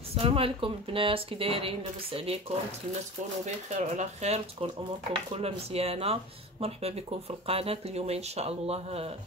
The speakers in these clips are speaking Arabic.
السلام عليكم البنات كي دايرين لاباس عليكم نتمنى تكونوا بخير وعلى خير وتكون أموركم كلها مزيانة. مرحبا بكم في القناة اليوم إن شاء الله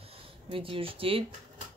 فيديو جديد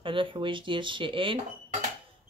على الحوايج ديال شيئين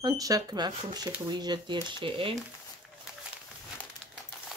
غنتشارك معكم شي حويجات ديال شيئين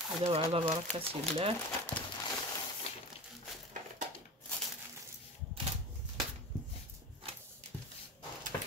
هذا وعلى بركة الله.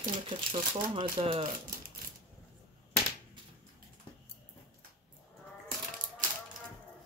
كما كتشوفوا هذا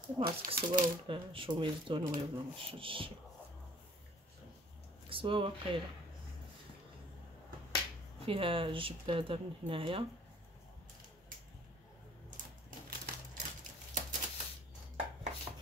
ما عرفت كسوة ولا شوميز دونوي ولا مشي كسوة وقيلة فيها جبادة من هنايا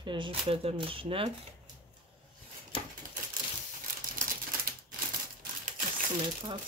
فيها جبادة من الجناب السميطات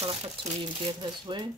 صراحة التويب ديالها زوين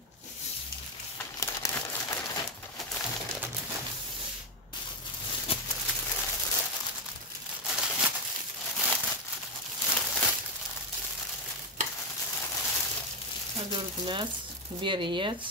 هادو البنات البيريات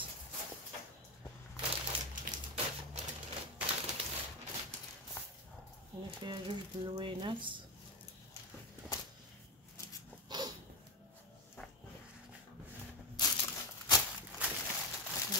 هنا فيها جوج دلوينات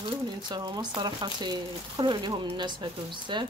زوينين حتى هما الصراحه تيدخلوا عليهم الناس هادو بزاف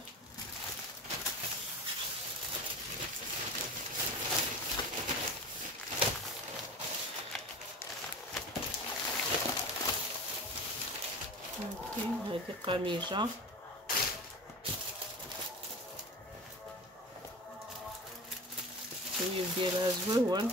قميجة الطيب ديالها زوين.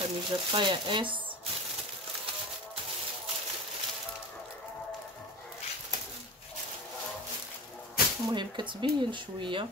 قميجة طايا إس. المهم كتبين شوية.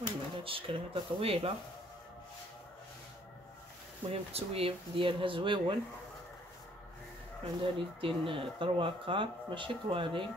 المهم على هاد الشكل هذا طويلة. المهم التويب ديالها زويون عندها اليدين طرواقات ماشي طوالين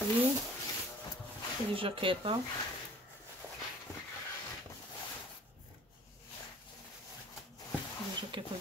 هذه هذه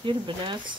ديال البنات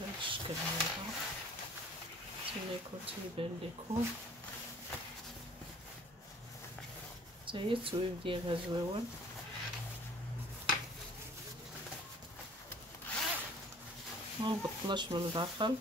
بهذا الشكل هذا نتمنى يكون تيبان لكم حتى هي التويب ديالها زويون ما من الداخل.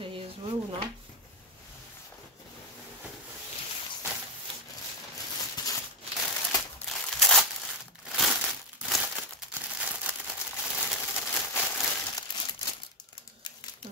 هي زوينه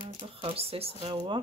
هذا خرصيص غوا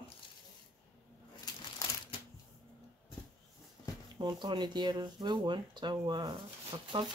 المونطوني ديالو زوين حتى هو رطب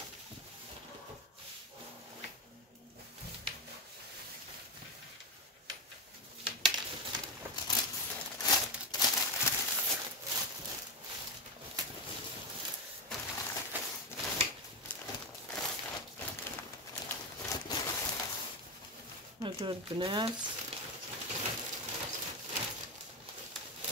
هادو البنات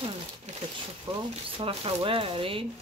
كما كتشوفوا بصراحه واعرين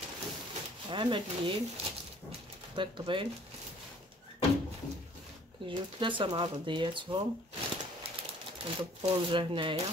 عمليين طيطبين كيجيو ثلاثة مع بعضياتهم عند الطونجه هنايا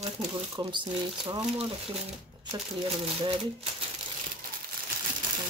بغيت نقول لكم سميتهم ولكن فات ليا من بالي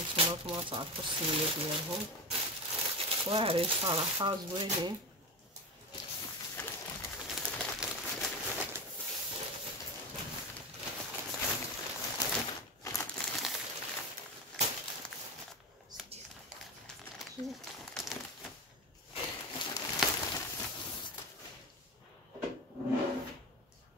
نتمنى ما تعرفوا السميه ديالهم واعرين صراحة زوينين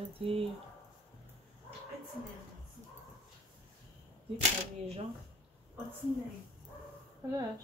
هذه دي كاميجا علاش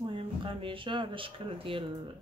المهم قميجة على شكل ديال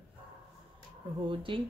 هودي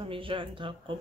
قميجة عندها قب.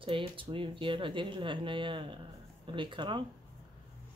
تاهي التويب ديالها ديري لها هنايا ليكرا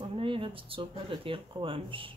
وهنايا هاد الثوب هذا ديال القوامش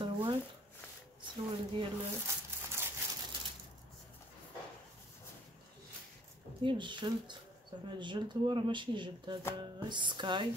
البنات سروال سروال ديال ديال الجلد. زعما الجلد هو راه ماشي جلد هذا غير سكاي.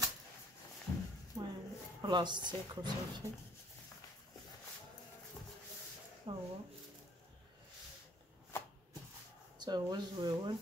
المهم بلاستيك وصافي هو. تا هو زويون.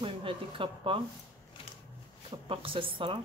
المهم هذه كابا كابا قصيصرة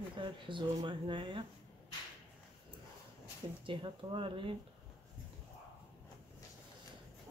ندير الحزومة هنايا. يديها طوالين.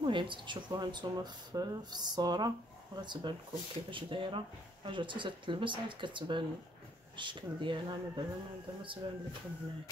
المهم تشوفوها نتوما في, الصورة. غتبان لكم كيفاش دايرة. حاجة حتى تلبس عاد كتبان الشكل ديالها أنا دابا ما تبان لكم هنايا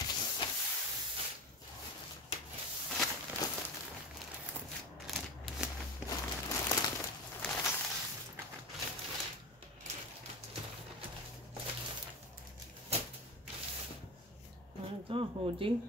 هذا هودي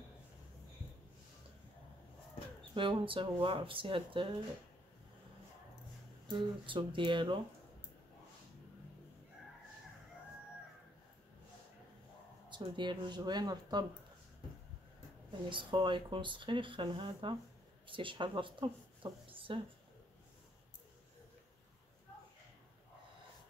زوين حتى هو عرفتي هاد الثوب ديالو. الثوب ديالو زوين رطب يعني سخو غيكون سخيخن هذا. شفتي شحال رطب رطب بزاف.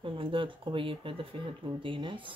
عنده هاد القبيب هذا فيه هاد الودينات.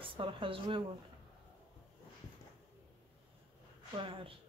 الصراحه زويون واعر.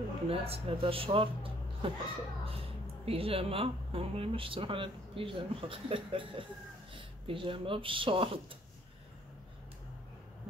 البنات هذا شورت. بيجامة. عمري ما شفت بحال هاد البيجامه بيجامة بالشورت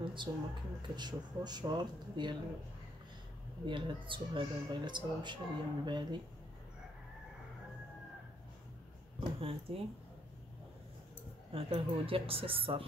هانتوما كما كتشوفوا شورت ديال ديال هاد الثوب هذا. تا هو مشى ليا من بالي وهادي. هذا هودي قصيصر.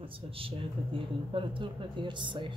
هذا الشهادة ديال البرد ولا ديال الصيف.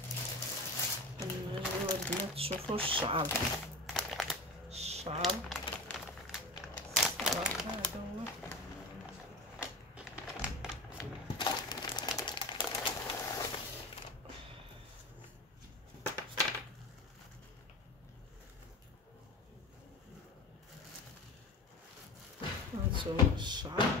هانتوما الشعر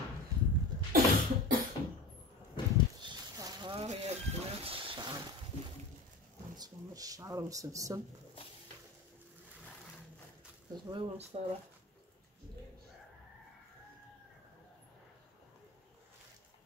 الشعر يا البنات الشعر هانتوما الشعر مسبسب زويون الصراحة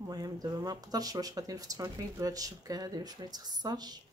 المهم دابا ما نقدرش باش غادي نفتحو نحيدو هاد الشبكة هادي باش ما يتخسرش.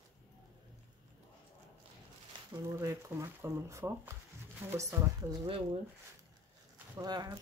ونوريكم هكا من الفوق. هو الصراحة زويون واعر.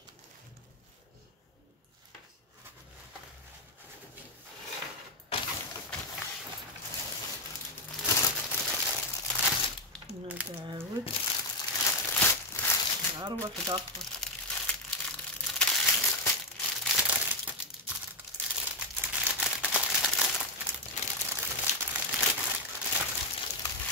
هذا عاود عار واحد اخر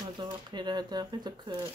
هذا واقيلا هذا غير داك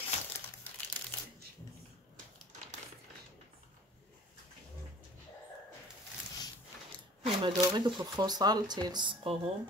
هادو غير دوك الخصال تيلصقوهم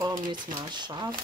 نيت مع الشعر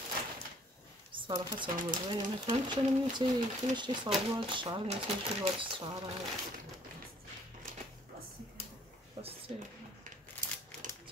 الصراحه تاهما زوينين ما فهمتش أنا منين تي كيفاش تيصاوبوا هاد الشعر منين تيجيبوا هاد الشعر هذا بس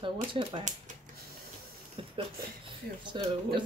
تا هو تيطيح تا هو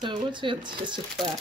تا هو تيطيح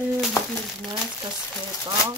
هذه البنات كسكيطة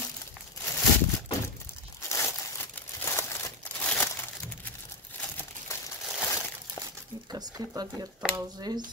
الكسكيطة ديال الطراوزيز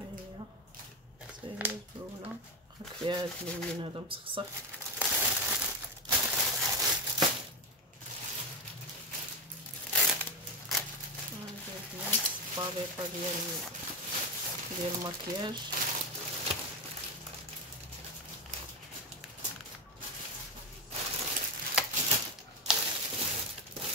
هي هي زوينة خاك فيها هاد اللون هذا مسخسخ. هذه البنات الطريقة ديال ديال المكياج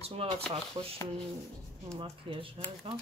نتوما غتعرفوش من المكياج هذا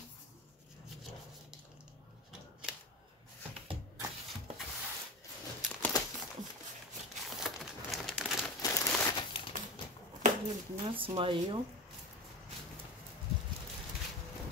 البنات مايو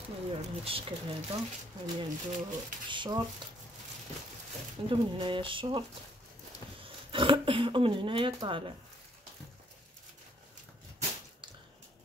مايو على هاد الشكل هذا يعني عنده الشورت عنده من هنايا الشورت ومن هنايا طالع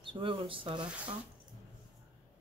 زويون الصراحه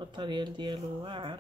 الماتريال ديالو واعر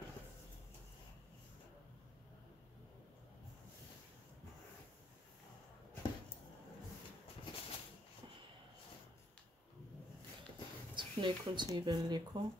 نتمنى يكون تيبان لكم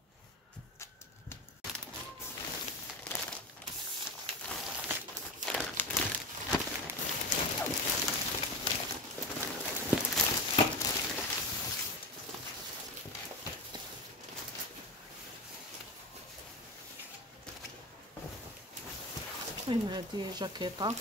المهم هذه جاكيطه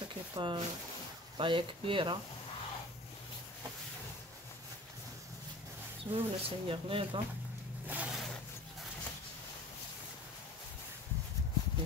جاكيطه طايه كبيره زوينة هي غليظة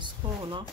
سخونة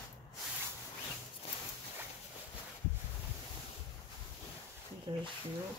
ندير الشيوخ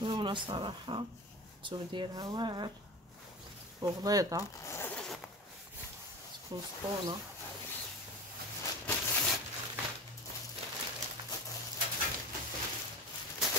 زوينة صراحة الثوب ديالها واعر وغليظة تكون سخونة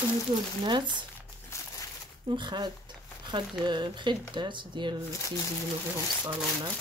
هادو البنات مخاد خد مخدات ديال كيزينو بهم الصالونات.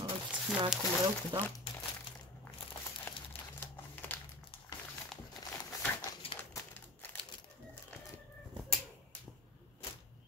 غنفتح معكم غير وحدة.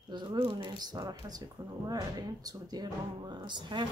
زويونين الصراحه تيكونوا واعرين التوب ديالهم صحيح.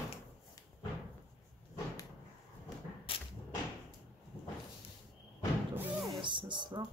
السلسلة.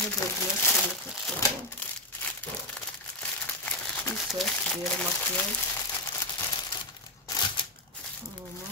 هذا البيات كما كتشوفوا شيسات ديال المكياج هما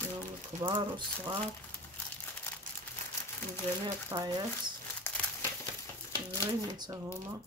فيهم الكبار والصغار. من جميع الطايات. زوينين حتى هما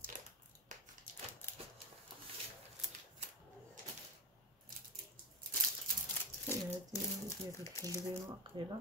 هادي ديال الحلبين واقيلا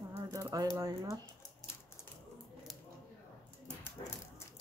وهذا الأيلاينر.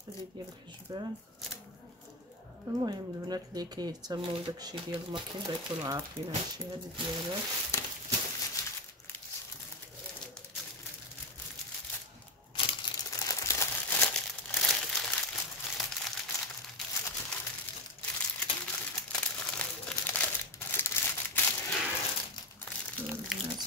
هادي ديال الحجبان. المهم البنات اللي كيهتموا بداكشي ديال الماركين يكونوا عارفين هادشي هادي ديالها.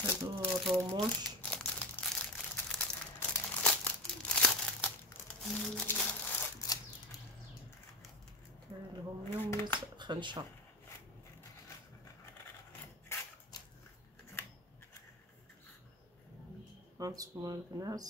البنات هادو الرموش كاين لهم يومية خنشة هانتوما البنات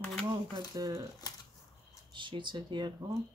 هما وهاد الشيتا ديالهم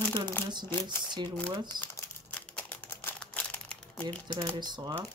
هادو البنات ديال الستيلوات ديال الدراري الصغار.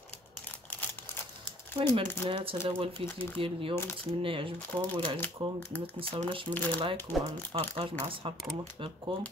المهم البنات هذا هو الفيديو ديال اليوم. نتمنى يعجبكم ولا عجبكم ما تنساوناش من لي like وال partage مع اصحابكم وحبابكم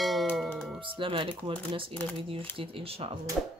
والسلام عليكم البنات إلى فيديو جديد إن شاء الله.